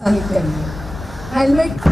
ಸಾಹಿತ್ಯ ಐ ಲೈಕ್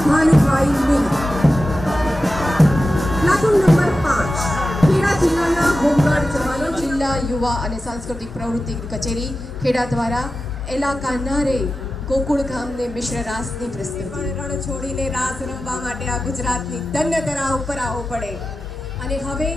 ભાનુભાઈ મી પ્લાટૂન નંબર પાંચ, ખેડા જિલ્લાના હોમગાર્ડ જવાનો જિલ્લા યુવા અને સાંસ્કૃતિક પ્રવૃત્તિ કચેરી ખેડા દ્વારા એલા કાન્હારે ગોકુળ ગામને મિશ્ર રાસની પ્રસ્તુતિ. રણ છોડીને રાસ રમવા માટે આ ગુજરાતની ધન્ય ધરા ઉપર આવો પડે. અને હવે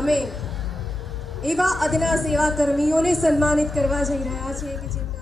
અમે એવા અદના સેવા કર્મીઓને સન્માનિત કરવા જઈ રહ્યા છીએ કે જેમના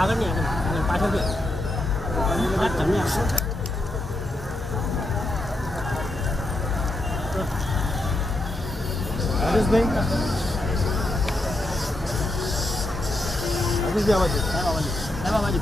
આગળની આગળ આગળ. પાછળથી ના તમને આગળ હરેશભાઈ હરેશભાઈ આવાજ. સાહેબ બાજુ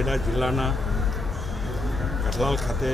ખેડા જિલ્લાના કઠલાલ ખાતે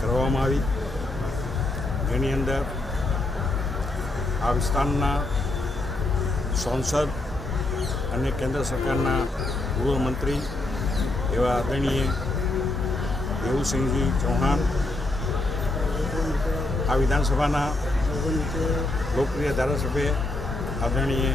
કરવામાં આવી. જેની અંદર આ વિસ્તારના સાંસદ અને કેન્દ્ર સરકારના ગૃહમંત્રી એવા આદરણીય દેવુસિંહજી ચૌહાણ, આ વિધાનસભાના લોકપ્રિય ધારાસભ્ય આદરણીય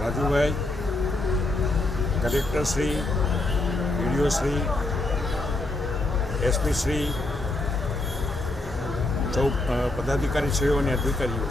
Rajubhai collector Shri DDO Shri, SP Shri સૌ પદાધિકારીશ્રીઓ અને અધિકારીઓ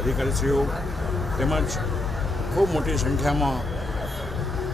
અધિકારીશ્રીઓ તેમજ ખૂબ મોટી સંખ્યામાં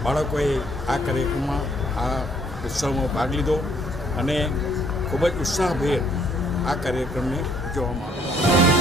બાળકોએ આ કાર્યક્રમમાં, આ ઉત્સવમાં ભાગ લીધો અને ખૂબ જ ઉત્સાહભેર આ કાર્યક્રમને ઉજવવામાં આવ્યો.